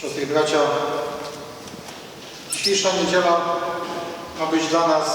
Siostry bracia, dzisiejsza niedziela ma być dla nas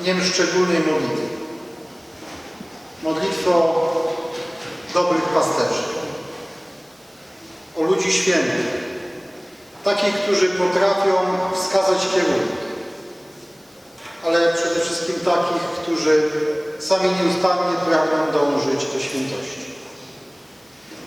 dniem szczególnej modlitwy. Modlitwą dobrych pasterzy. O ludzi świętych. Takich, którzy potrafią wskazać kierunek. Ale przede wszystkim takich, którzy sami nieustannie pragną dążyć do świętości.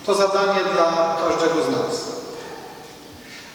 To zadanie dla każdego z nas.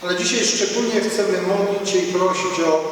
Ale dzisiaj szczególnie chcemy modlić się i prosić o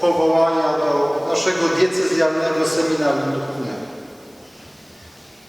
powołania do naszego diecezjalnego seminarium duchownego.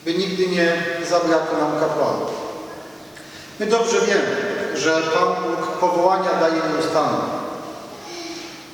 By nigdy nie zabrakło nam kapłanów. My dobrze wiemy, że Pan Bóg powołania daje nieustannie.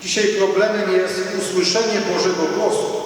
Dzisiaj problemem jest usłyszenie Bożego głosu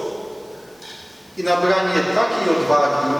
i nabranie takiej odwagi,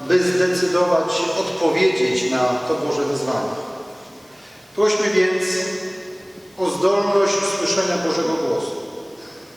by zdecydować odpowiedzieć na to Boże wezwanie. Prośmy więc o zdolność słyszenia Bożego głosu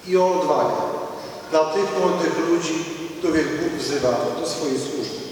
i o odwagę dla tych młodych ludzi, których Bóg wzywa do swojej służby.